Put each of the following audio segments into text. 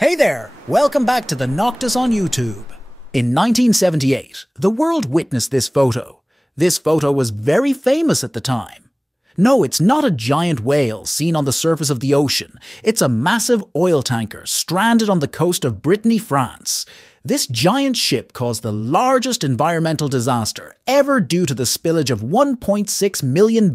Hey there! Welcome back to the Nauctis on YouTube. In 1978, the world witnessed this photo. This photo was very famous at the time. No, it's not a giant whale seen on the surface of the ocean. It's a massive oil tanker stranded on the coast of Brittany, France. This giant ship caused the largest environmental disaster ever due to the spillage of 1.6 million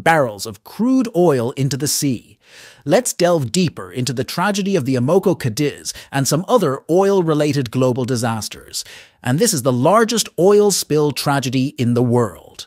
barrels of crude oil into the sea. Let's delve deeper into the tragedy of the Amoco Cadiz and some other oil-related global disasters. And this is the largest oil spill tragedy in the world.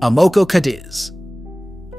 Amoco Cadiz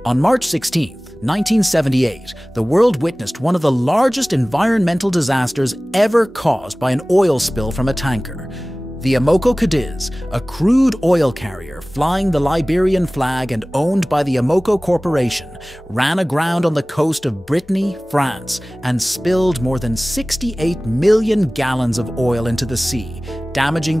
On March 16, 1978, the world witnessed one of the largest environmental disasters ever caused by an oil spill from a tanker. The Amoco Cadiz, a crude oil carrier flying the Liberian flag and owned by the Amoco Corporation, ran aground on the coast of Brittany, France, and spilled more than 68 million gallons of oil into the sea, damaging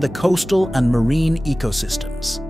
the coastal and marine ecosystems.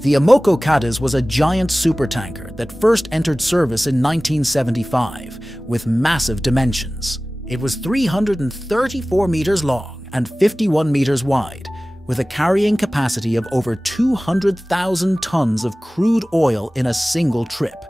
The Amoco Cadiz was a giant supertanker that first entered service in 1975, with massive dimensions. It was 334 meters long and 51 meters wide, with a carrying capacity of over 200,000 tons of crude oil in a single trip.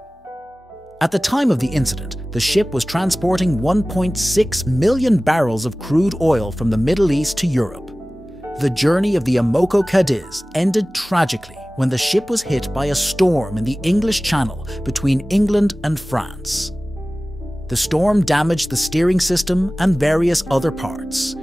At the time of the incident, the ship was transporting 1.6 million barrels of crude oil from the Middle East to Europe. The journey of the Amoco Cadiz ended tragically when the ship was hit by a storm in the English Channel between England and France. The storm damaged the steering system and various other parts.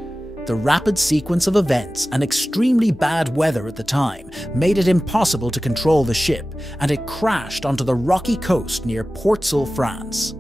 The rapid sequence of events and extremely bad weather at the time made it impossible to control the ship, and it crashed onto the rocky coast near Port-Salut, France.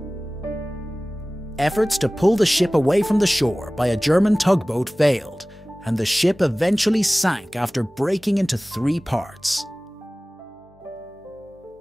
Efforts to pull the ship away from the shore by a German tugboat failed, and the ship eventually sank after breaking into three parts.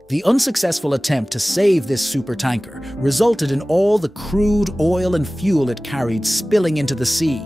The unsuccessful attempt to save this supertanker resulted in all the crude oil and fuel it carried spilling into the sea.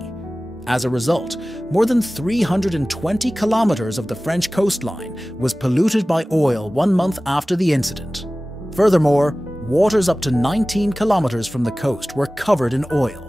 As a result, more than 320 kilometers of the French coastline was polluted by oil one month after the incident. Furthermore, waters up to 19 kilometers from the coast were covered in oil.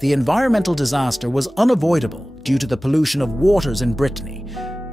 The environmental disaster was unavoidable due to the pollution of waters in Brittany,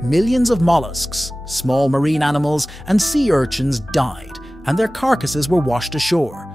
millions of mollusks, small marine animals, and sea urchins died, and their carcasses were washed ashore.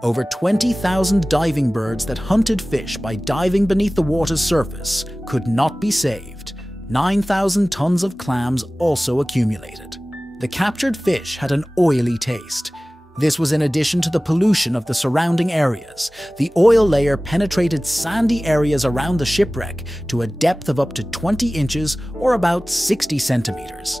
Over 20,000 diving birds that hunted fish by diving beneath the water's surface could not be saved. 9,000 tons of clams also accumulated. The captured fish had an oily taste, this was in addition to the pollution of the surrounding areas. The oil layer penetrated sandy areas around the shipwreck to a depth of up to 20 inches or about 60 centimeters.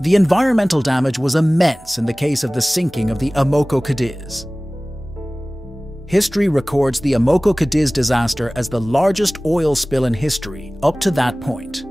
The environmental damage was immense in the case of the sinking of the Amoco Cadiz. History records the Amoco Cadiz disaster as the largest oil spill in history up to that point.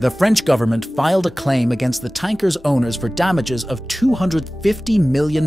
The French government filed a claim against the tanker's owners for damages of $250 million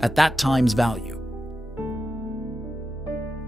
at that time's value.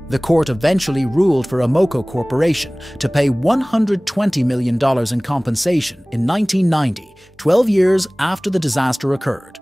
The court eventually ruled for Amoco Corporation to pay $120 million in compensation in 1990, 12 years after the disaster occurred.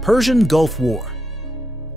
Persian Gulf War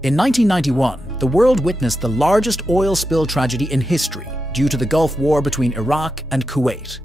In 1991, the world witnessed the largest oil spill tragedy in history due to the Gulf War between Iraq and Kuwait.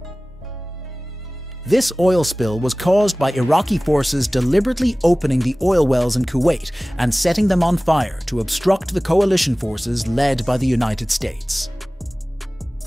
This oil spill was caused by Iraqi forces deliberately opening the oil wells in Kuwait and setting them on fire to obstruct the coalition forces led by the United States.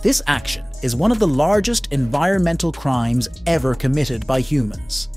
This action is one of the largest environmental crimes ever committed by humans.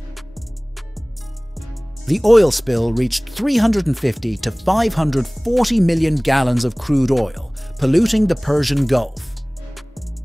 The oil spill reached 350 to 540 million gallons of crude oil, polluting the Persian Gulf.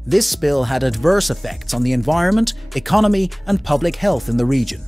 This spill had adverse effects on the environment, economy, and public health in the region.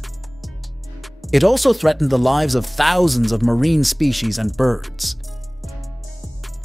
It also threatened the lives of thousands of marine species and birds.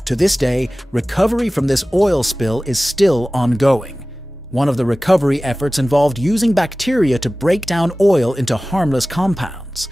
To this day, recovery from this oil spill is still ongoing. One of the recovery efforts involved using bacteria to break down oil into harmless compounds.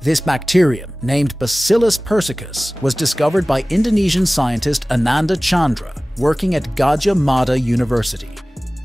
This bacterium, named Bacillus persicus, was discovered by Indonesian scientist Ananda Chandra, working at Gadjah Mada University.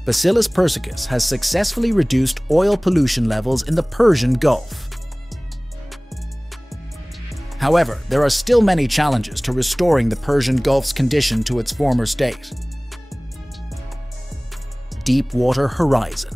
Bacillus persicus has successfully reduced oil pollution levels in the Persian Gulf. However, there are still many challenges to restoring the Persian Gulf's condition to its former state. Deepwater Horizon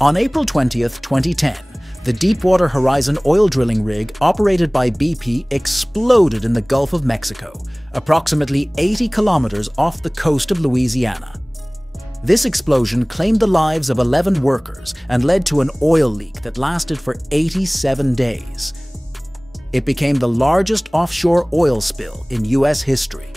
On April 20, 2010, the Deepwater Horizon oil drilling rig operated by BP exploded in the Gulf of Mexico, approximately 80 kilometers off the coast of Louisiana. This explosion claimed the lives of 11 workers and led to an oil leak that lasted for 87 days. It became the largest offshore oil spill in US history.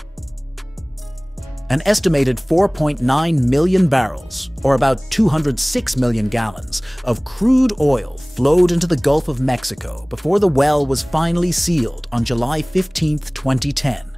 An estimated 4.9 million barrels, or about 206 million gallons, of crude oil flowed into the Gulf of Mexico before the well was finally sealed on July 15, 2010.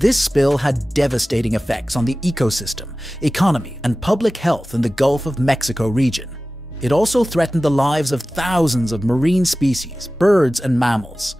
This spill had devastating effects on the ecosystem, economy, and public health in the Gulf of Mexico region. It also threatened the lives of thousands of marine species, birds, and mammals.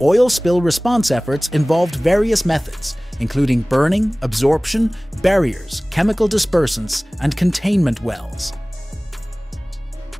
Oil spill response efforts involved various methods, including burning, absorption, barriers, chemical dispersants, and containment wells.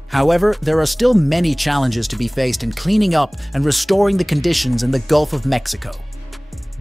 However, there are still many challenges to be faced in cleaning up and restoring the conditions in the Gulf of Mexico.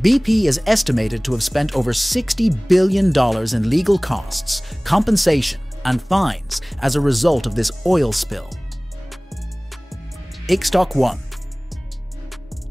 BP is estimated to have spent over $60 billion in legal costs, compensation, and fines as a result of this oil spill. Ixtoc 1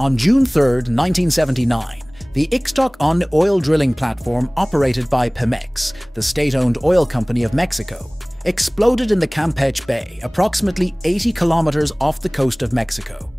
On June 3, 1979, the Ixtoc 1 oil drilling platform operated by Pemex, the state-owned oil company of Mexico, exploded in the Campeche Bay, approximately 80 kilometers off the coast of Mexico.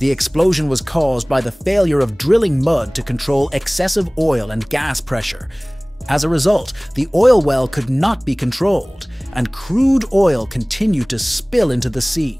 The explosion was caused by the failure of drilling mud to control excessive oil and gas pressure. As a result, the oil well could not be controlled, and crude oil continued to spill into the sea.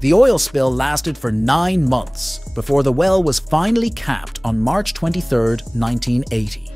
The oil spill lasted for nine months before the well was finally capped on March 23, 1980.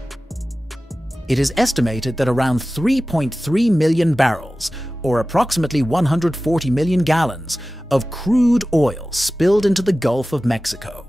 It is estimated that around 3.3 million barrels, or approximately 140 million gallons, of crude oil spilled into the Gulf of Mexico.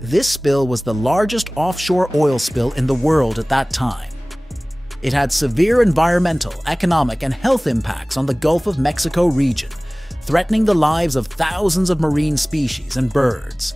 This spill was the largest offshore oil spill in the world at that time. It had severe environmental, economic, and health impacts on the Gulf of Mexico region, threatening the lives of thousands of marine species and birds.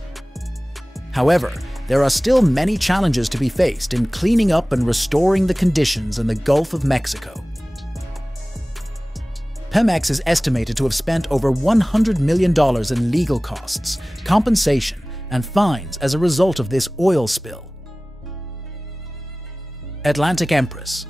However, there are still many challenges to be faced in cleaning up and restoring the conditions in the Gulf of Mexico. Pemex is estimated to have spent over $100 million in legal costs, compensation, and fines as a result of this oil spill. Atlantic Empress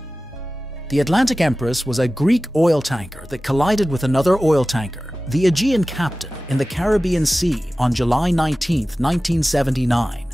The Atlantic Empress was a Greek oil tanker that collided with another oil tanker, the Aegean Captain, in the Caribbean Sea on July 19, 1979.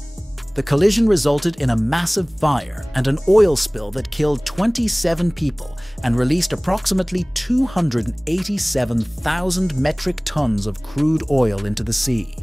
The collision resulted in a massive fire and an oil spill that killed 27 people and released approximately 287,000 metric tons of crude oil into the sea.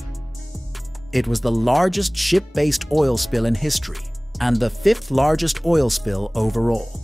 It was the largest ship-based oil spill in history and the fifth largest oil spill overall.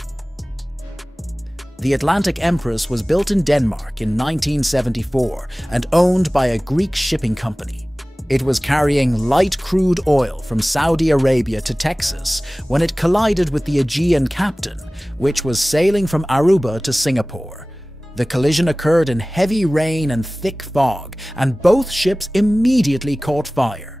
The Atlantic Empress was built in Denmark in 1974 and owned by a Greek shipping company. It was carrying light crude oil from Saudi Arabia to Texas when it collided with the Aegean Captain, which was sailing from Aruba to Singapore. The collision occurred in heavy rain and thick fog, and both ships immediately caught fire.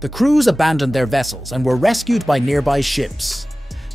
The crews abandoned their vessels and were rescued by nearby ships.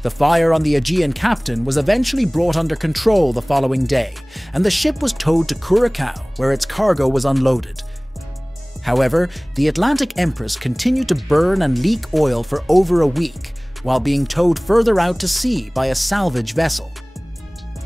The fire on the Aegean Captain was eventually brought under control the following day, and the ship was towed to Curacao, where its cargo was unloaded, However, the Atlantic Empress continued to burn and leak oil for over a week, while being towed further out to sea by a salvage vessel.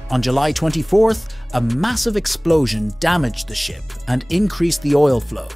On July 24th, a massive explosion damaged the ship and increased the oil flow.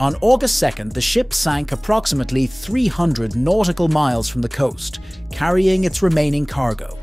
On August 2nd, the ship sank approximately 300 nautical miles from the coast, carrying its remaining cargo.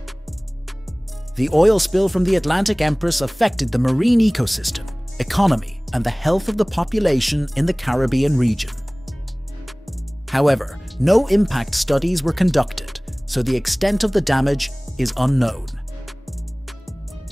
The oil spill from the Atlantic Empress affected the marine ecosystem, economy, and the health of the population in the Caribbean region. However, no impact studies were conducted, so the extent of the damage is unknown.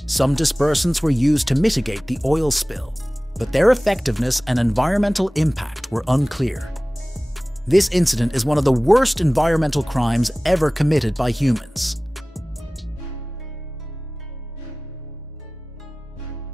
Some dispersants were used to mitigate the oil spill, but their effectiveness and environmental impact were unclear. This incident is one of the worst environmental crimes ever committed by humans.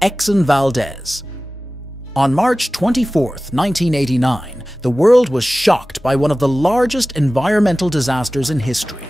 Exxon Valdez on March 24, 1989, the world was shocked by one of the largest environmental disasters in history.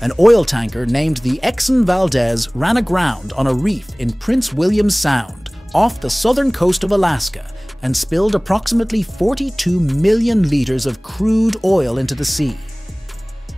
An oil tanker named the Exxon Valdez ran aground on a reef in Prince William Sound, off the southern coast of Alaska, and spilled approximately 42 million litres of crude oil into the sea.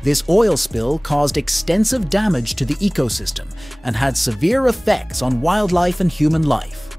This oil spill caused extensive damage to the ecosystem and had severe effects on wildlife and human life.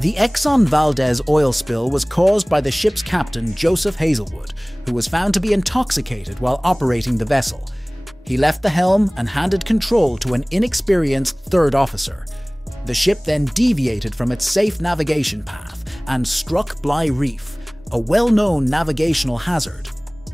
The Exxon Valdez oil spill was caused by the ship's captain, Joseph Hazelwood, who was found to be intoxicated while operating the vessel. He left the helm and handed control to an inexperienced third officer. The ship then deviated from its safe navigation path and struck Bligh Reef, a well-known navigational hazard.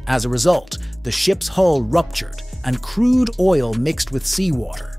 As a result, the ship's hull ruptured and crude oil mixed with seawater.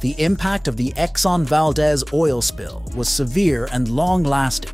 The impact of the Exxon Valdez oil spill was severe and long-lasting.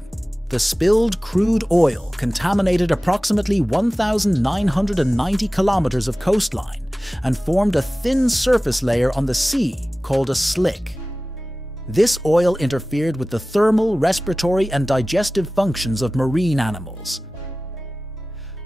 The spilled crude oil contaminated approximately 1,990 kilometers of coastline and formed a thin surface layer on the sea called a slick. This oil interfered with the thermal, respiratory and digestive functions of marine animals.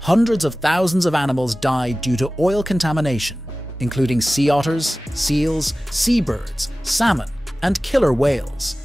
Hundreds of thousands of animals died due to oil contamination, including sea otters, seals, seabirds, salmon, and killer whales.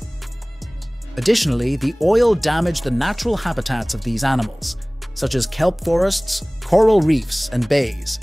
Additionally, the oil damaged the natural habitats of these animals, such as kelp forests, coral reefs, and bays.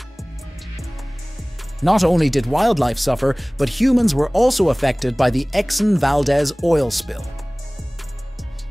Not only did wildlife suffer, but humans were also affected by the Exxon Valdez oil spill.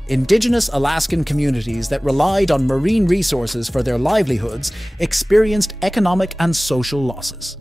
Indigenous Alaskan communities that relied on marine resources for their livelihoods experienced economic and social losses.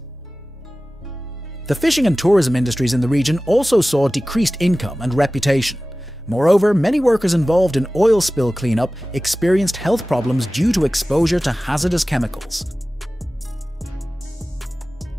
The fishing and tourism industries in the region also saw decreased income and reputation. Moreover, many workers involved in oil spill cleanup experienced health problems due to exposure to hazardous chemicals.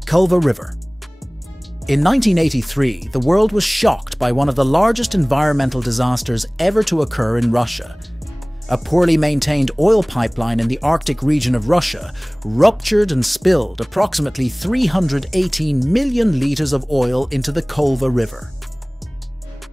Kolva River In 1983, the world was shocked by one of the largest environmental disasters ever to occur in Russia, a poorly maintained oil pipeline in the Arctic region of Russia, ruptured and spilled approximately 318 million litres of oil into the Kolva River.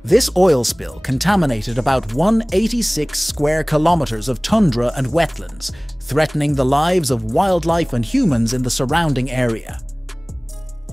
This oil spill contaminated about 186 square kilometres of tundra and wetlands, threatening the lives of wildlife and humans in the surrounding area.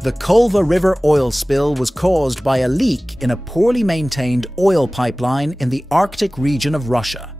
The Kolva River oil spill was caused by a leak in a poorly maintained oil pipeline in the Arctic region of Russia.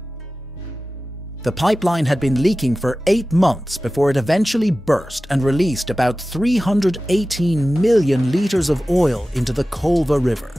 The pipeline had been leaking for eight months before it eventually burst and released about 318 million litres of oil into the Kolva River.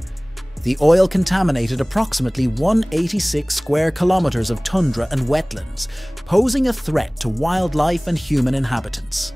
The oil contaminated approximately 186 square kilometres of tundra and wetlands, posing a threat to wildlife and human inhabitants.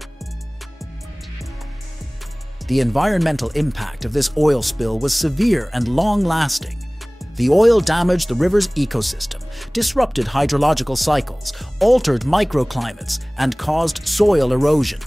The environmental impact of this oil spill was severe and long-lasting, the oil damaged the river's ecosystem, disrupted hydrological cycles, altered microclimates, and caused soil erosion.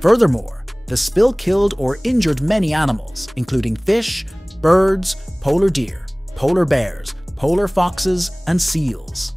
Furthermore, the spill killed or injured many animals, including fish, birds, polar deer, polar bears, polar foxes, and seals.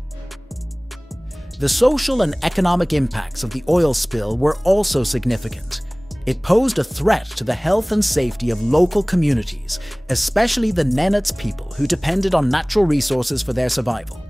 The social and economic impacts of the oil spill were also significant. It posed a threat to the health and safety of local communities, especially the Nenets people who depended on natural resources for their survival.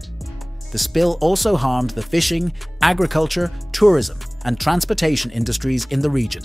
The spill also harmed the fishing, agriculture, tourism, and transportation industries in the region.